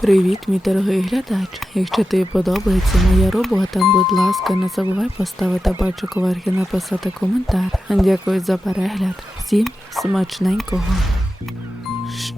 Привіт, мій дорогий глядач. Якщо тобі подобається моя робота, будь ласка, не забувай поставити пальчик уверх і написати коментар. Дякую за перегляд. Всім смачненького.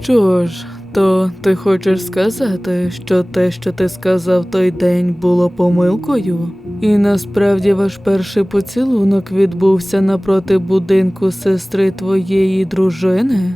Що ж, то ти хочеш сказати, що те, що ти сказав той день, було помилкою? І насправді ваш перший поцілунок відбувся напроти будинку сестри твоєї дружини?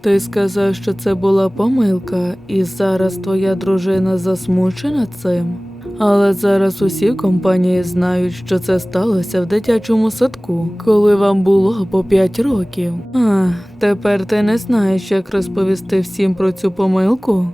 Ти сказав, що це була помилка, і зараз твоя дружина засмучена цим. Але зараз усі компанії знають, що це сталося в дитячому садку, коли вам було по 5 років. А, тепер ти не знаєш, як розповісти всім про цю помилку?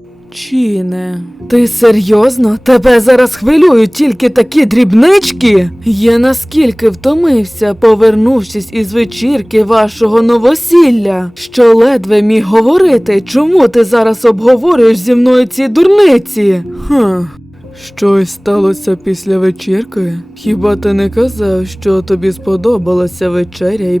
Чи не? Ти серйозно? Тебе зараз хвилюють тільки такі дрібнички? Я наскільки втомився, повернувшись із вечірки вашого новосілля, що ледве міг говорити, чому ти зараз обговорюєш зі мною ці дурниці? Хм. Щось сталося після вечірки? Хіба ти не казав, що тобі сподобалася вечеря, і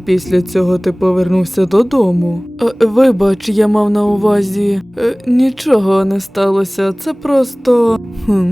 після цього ти повернувся додому? Е, вибач, я мав на увазі. Е, нічого не сталося, це просто. Хм.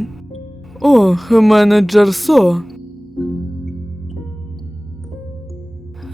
О, менеджер Со.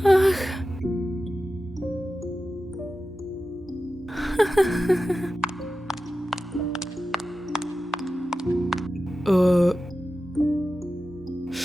Ах.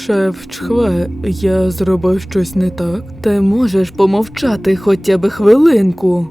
Шеф Чхве, я зробив щось не так. Ти можеш помовчати хоча б хвилинку.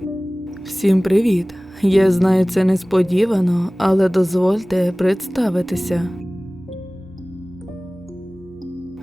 Всім привіт. Я знаю це несподівано, але дозвольте представитися.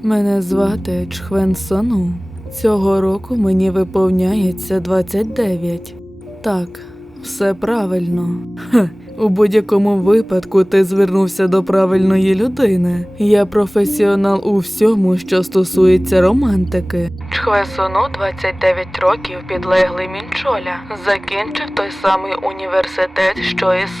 Мене звати Чхвен Сону. Цього року мені виповняється 29. Так, все правильно. Ха, у будь-якому випадку ти звернувся до правильної людини. Я професіонал у всьому, що стосується романтики. Чхвесону 29 років підлеглий Мінчоля. Закінчив той самий університет, що і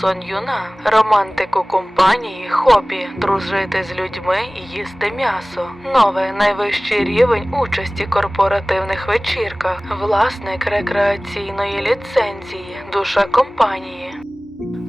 Сон Юна. Романтику компанії, хобі, дружити з людьми і їсти м'ясо. Нове найвищий рівень участі корпоративних вечірках, власник рекреаційної ліцензії, душа компанії.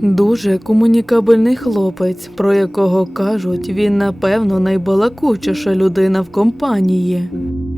Дуже комунікабельний хлопець, про якого кажуть, він напевно найбалакучіша людина в компанії.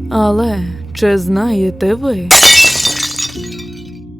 Але чи знаєте ви,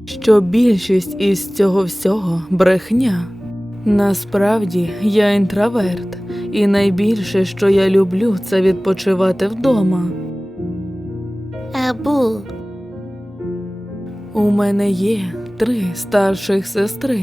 що більшість із цього всього брехня? Насправді я інтроверт, і найбільше, що я люблю, це відпочивати вдома. Абу, У мене є три старших сестри.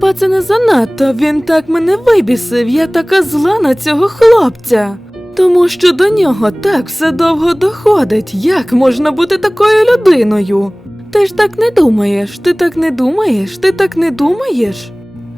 Па це не занадто, він так мене вибісив, я така зла на цього хлопця. Тому що до нього так все довго доходить. Як можна бути такою людиною? Ти ж так не думаєш, ти так не думаєш, ти так не думаєш?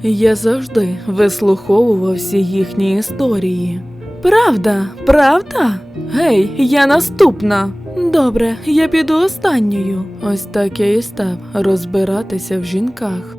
Я завжди вислуховував всі їхні історії. Правда, правда? Гей, я наступна. Добре, я піду останньою. Ось так я і став розбиратися в жінках.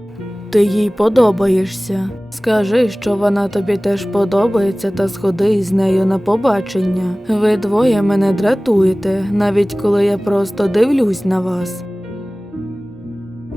Ти їй подобаєшся. Скажи, що вона тобі теж подобається, та сходи із нею на побачення. Ви двоє мене дратуєте, навіть коли я просто дивлюсь на вас.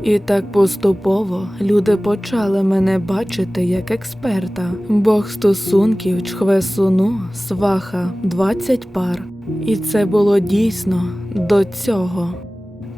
І так поступово люди почали мене бачити як експерта. Бог стосунків Чхвесуну, сваха, 20 пар. І це було дійсно до цього.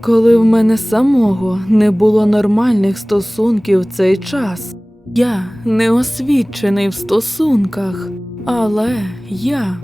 Коли в мене самого не було нормальних стосунків в цей час. Я не освічений в стосунках, але я.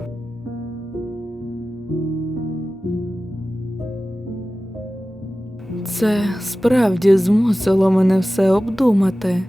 Це справді змусило мене все обдумати.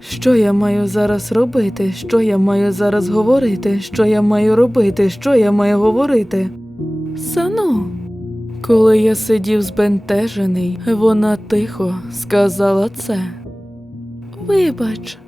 Що я маю зараз робити? Що я маю зараз говорити? Що я маю робити? Що я маю говорити? Сану. Коли я сидів збентежений, вона тихо сказала це. Вибач.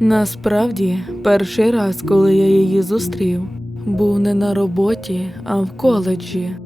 Насправді, перший раз, коли я її зустрів, був не на роботі, а в коледжі.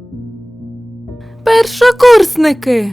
Першокурсники.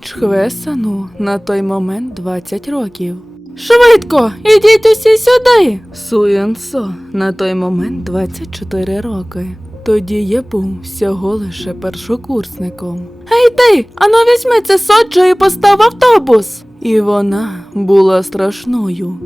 Чхвесану на той момент 20 років. Швидко, ідіть усі сюди. Суєнсо на той момент 24 роки. Тоді я був всього лише першокурсником. Гей ти, ану візьми це соджо і постав автобус. І вона була страшною.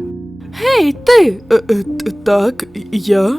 Гей, ти. Е, е, так, я?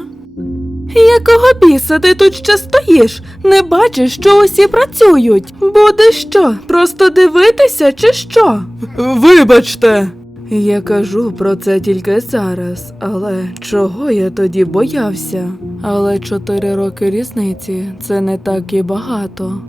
Якого біса ти тут ще стоїш? Не бачиш, що усі працюють? Буде що? Просто дивитися чи що? Вибачте. Я кажу про це тільки зараз, але чого я тоді боявся? Але чотири роки різниці це не так і багато.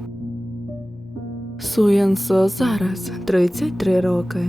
Суєнсо зараз 33 роки.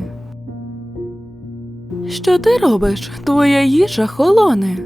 Що ти робиш? Твоя їжа холоне.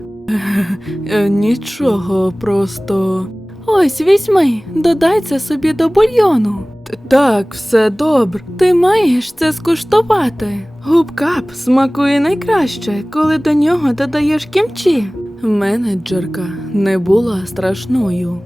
Е, Нічого, просто. Ось візьми, додай це собі до бульйону. Так, все добре. Ти маєш це скуштувати. Губкап смакує найкраще, коли до нього додаєш кімчі. Менеджерка не була страшною.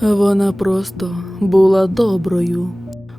Вона просто була доброю.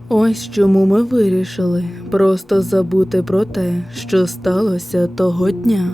Ось чому ми вирішили просто забути про те, що сталося того дня.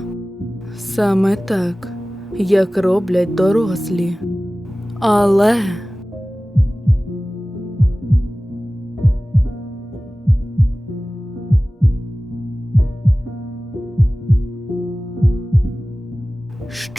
Саме так, як роблять дорослі. Але.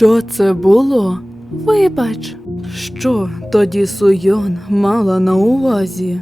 Що це було? Вибач. Що тоді Суйон мала на увазі?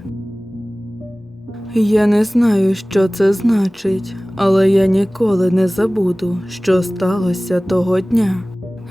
Я не знаю, що це значить, але я ніколи не забуду, що сталося того дня.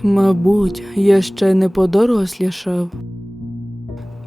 Мабуть, я ще не подорослішав.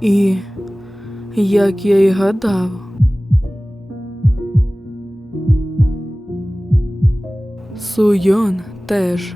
І, як я й гадав, Суйон теж.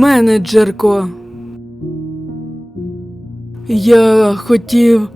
Менеджерко. Я хотів.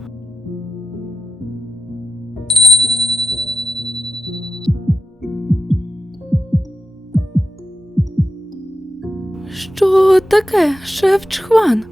Що таке, шеф Чхван?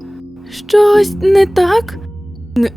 Щось не так?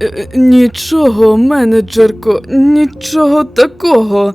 е, Нічого, менеджерко, нічого такого.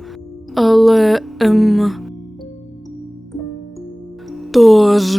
Але ем. Тож.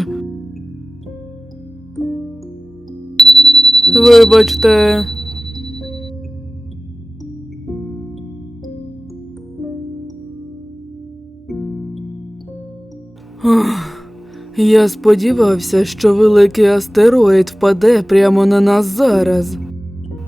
Вибачте. Я сподівався, що великий астероїд впаде прямо на нас зараз.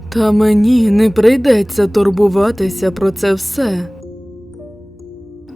Та мені не прийдеться турбуватися про це все.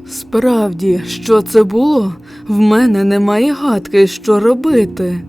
Справді, що це було? В мене немає гадки, що робити.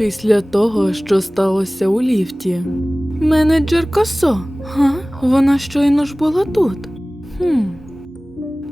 Після того, що сталося у ліфті. Менеджер Косо, га? Вона щойно ж була тут. Хм.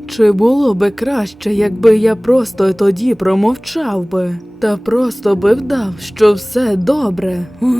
Чи було би краще, якби я просто тоді промовчав би, та просто би вдав, що все добре? Ух,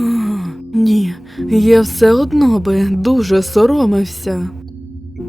Ні, я все одно би дуже соромився.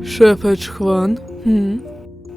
Шефе Чхван, хм?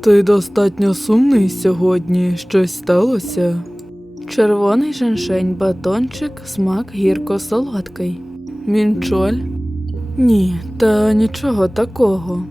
ти достатньо сумний сьогодні. Щось сталося? Червоний женшень, батончик, смак гірко-солодкий. Мінчоль? Ні, та нічого такого.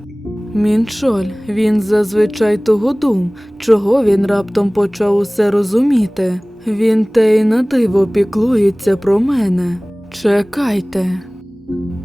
Мінчоль, він зазвичай тугодум, чого він раптом почав усе розуміти. Він те й на диво піклується про мене. Чекайте.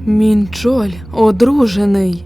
Мінчоль одружений.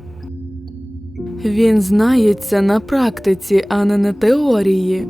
Він знається на практиці, а не на теорії.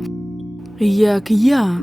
Як я.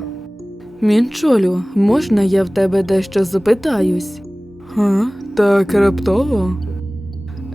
Мінчолю, можна я в тебе дещо запитаюсь? Га? Так раптово?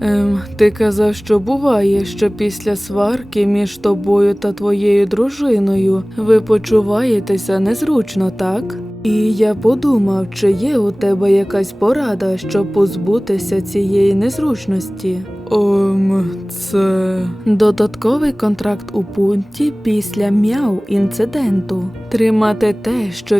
Ем, ти казав, що буває, що після сварки між тобою та твоєю дружиною ви почуваєтеся незручно, так? І я подумав, чи є у тебе якась порада, щоб позбутися цієї незручності. Ом, це. Додатковий контракт у пункті після м'яу інциденту. Тримати те, що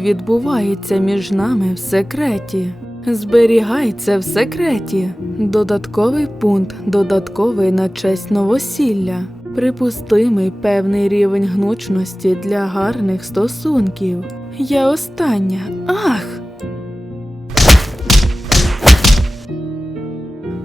відбувається між нами в секреті. Зберігай це в секреті. Додатковий пункт, додатковий на честь новосілля. Припустимий певний рівень гнучності для гарних стосунків. Я остання. Ах!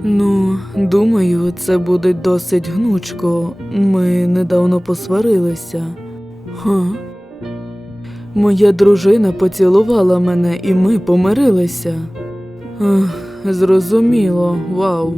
Ну, думаю, це буде досить гнучко. Ми недавно посварилися. Ха? Моя дружина поцілувала мене і ми помирилися. Ех, зрозуміло, вау.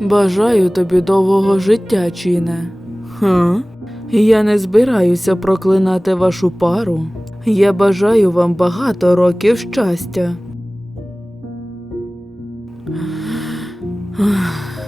Бажаю тобі довгого життя, Чіне. Ха? Я не збираюся проклинати вашу пару. Я бажаю вам багато років щастя.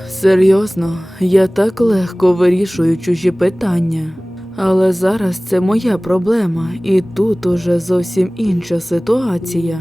Серйозно, я так легко вирішую чужі питання. Але зараз це моя проблема, і тут уже зовсім інша ситуація.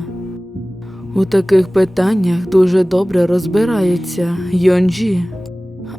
У таких питаннях дуже добре розбирається Йонджі.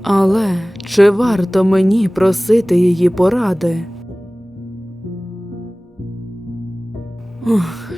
Але чи варто мені просити її поради?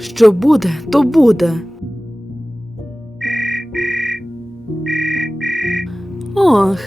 Що буде, то буде. Ох,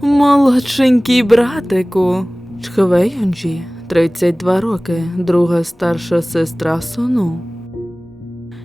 молодшенький братику. Чхве Йонджі, 32 роки, друга старша сестра Сону.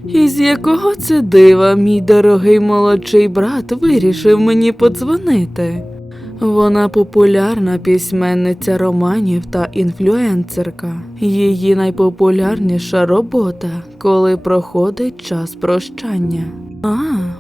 Із якого це дива мій дорогий молодший брат вирішив мені подзвонити? Вона популярна письменниця романів та інфлюенсерка. Її найпопулярніша робота, коли проходить час прощання. А,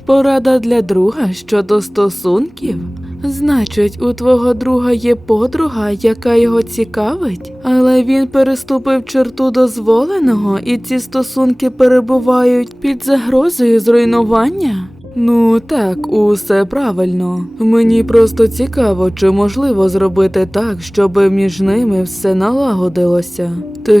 порада для друга щодо стосунків. Значить, у твого друга є подруга, яка його цікавить, але він переступив черту дозволеного, і ці стосунки перебувають під загрозою зруйнування. Ну так, усе правильно. Мені просто цікаво, чи можливо зробити так, щоб між ними все налагодилося. Ти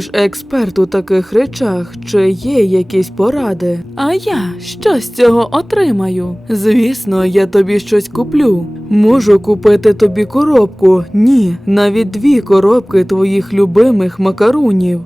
ж експерт у таких речах, чи є якісь поради? А я що з цього отримаю? Звісно, я тобі щось куплю. Можу купити тобі коробку. Ні, навіть дві коробки твоїх любимих макарунів.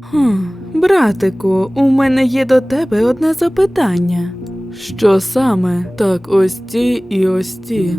Хм, братику, у мене є до тебе одне запитання. Що саме? Так, ось ті і ось ті.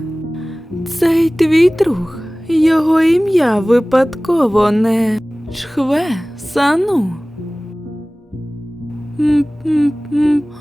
Цей твій друг. Його ім'я випадково не Чхве Сану.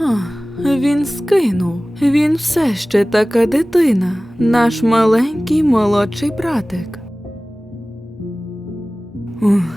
А, Він скинув. Він все ще така дитина, наш маленький молодший братик.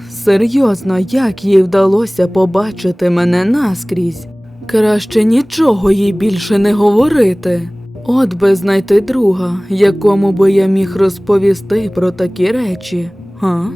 Серйозно, як їй вдалося побачити мене наскрізь? Краще нічого їй більше не говорити. От би знайти друга, якому би я міг розповісти про такі речі, га?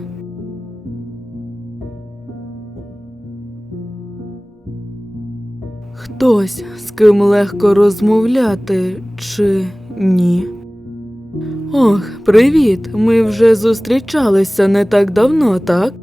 Хтось, з ким легко розмовляти, чи ні? Ох, привіт! Ми вже зустрічалися не так давно, так?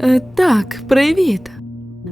Е, Так, привіт.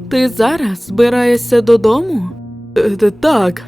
Ти зараз збираєшся додому? Е, Так,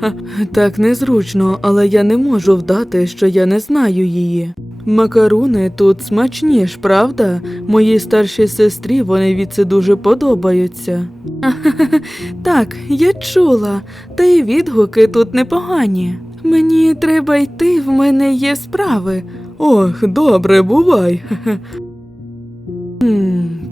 так незручно, але я не можу вдати, що я не знаю її. Макаруни тут смачні ж, правда? Моїй старшій сестрі вони від це дуже подобаються. Так, я чула, та й відгуки тут непогані. Мені треба йти, в мене є справи. Ох, добре, бувай.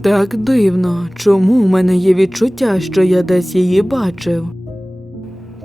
Так дивно, чому в мене є відчуття, що я десь її бачив.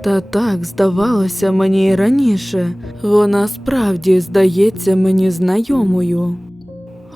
Та так здавалося мені і раніше. Вона справді здається мені знайомою.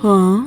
А?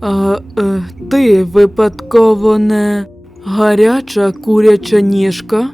А е, ти випадково не гаряча куряча ніжка?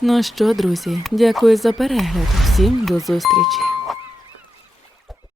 Ну що, друзі, дякую за перегляд. Всім до зустрічі.